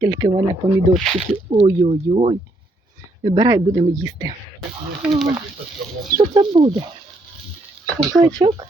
Тільки в мене помідорчики. Ой-ой-ой. Вибирай, будемо їсти. О, що це буде? Шашличок?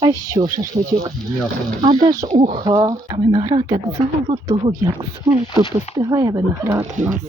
А що шашличок? А де ж уха? А виноград як золото, як золото постигає виноград у нас.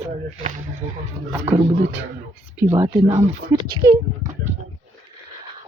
Скоро будуть співати нам свірчки.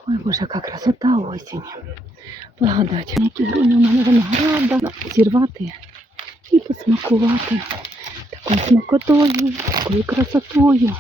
Ой, Боже, яка красота осінь. Благодать. Які груні у мене винограда. Зірвати і посмакувати такою смакотою, такою красотою.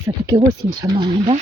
Все-таки осінь, шановні, так?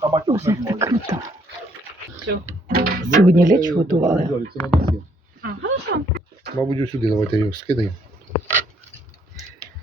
Да? Як це круто. Сьогодні лечо готували. Це на. Мабуть, ось сюди давайте його скидаємо.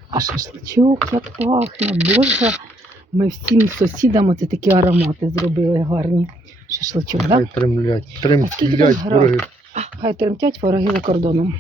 А шашличок як пахне, боже. Ми всім сусідам оце такі аромати зробили гарні. Шашличок, так? А скільки там вороги. Хай тремтять вороги за кордоном.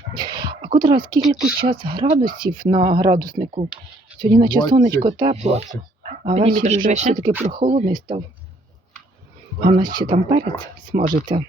А котра скільки зараз градусів на градуснику? Сьогодні наче 20, сонечко тепло, 20. а ввечері вже вище. все-таки прохолодний став. А в нас ще там перець смажиться.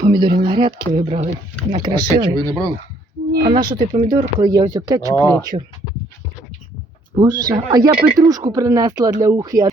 Помідорі на грядки вибрали, А кетчуп ви не брали? А на що ти помідор, коли я ось кетчуп А. лечу? Боже, а я петрушку принесла для ухи.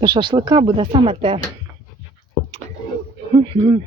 До шашлика буде саме те. Мгм.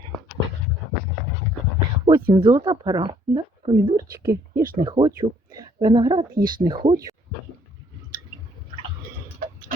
Осінь золота пора. Да? Помідорчики їж не хочу. Виноград їж не хочу.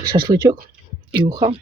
Шашличок і уха.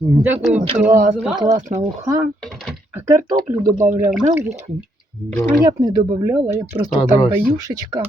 Дякую. Класна, класна уха. А картоплю додавав, да, в уху? Да. А я б не додавала, я просто Та, там баюшечка.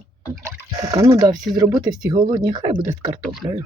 Така, ну да, всі з роботи, всі голодні, хай буде з картоплею.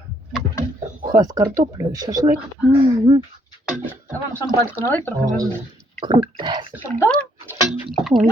Уха з картоплею, шашлик. М-м, А вам шампанську налить трохи вже? Круте. Да? Ой.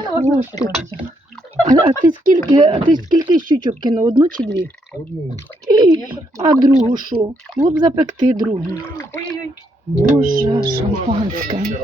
А, а ти скільки, а ти скільки щучок кинув? Одну чи дві? Одну. І, а другу що? Було б запекти другу. Ой-ой-ой. Боже, шампанське.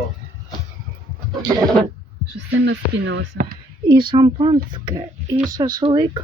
Що сильно спінилося. І шампанське, і шашлик.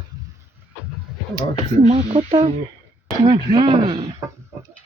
Смакота. Угу.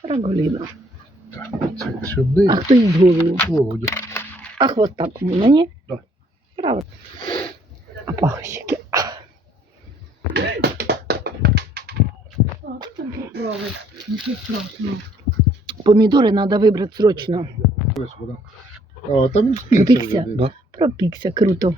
Раголіна. Це сюди. А хто їсть голову? Володя. А хвоста кому? Мені? Так. Право. А пахощики. Помідори треба вибрати срочно. Ось вона. А, там да. Пропікся, круто.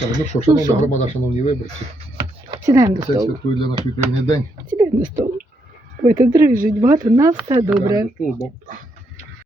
Так, ну що, шановна що? громада, шановні виборці, Сідаємо до столу. це святкує для нашої країни день. Сідаємо до столу. Будьте здорові, жить багато, на все добре. Сідаємо до столу, бо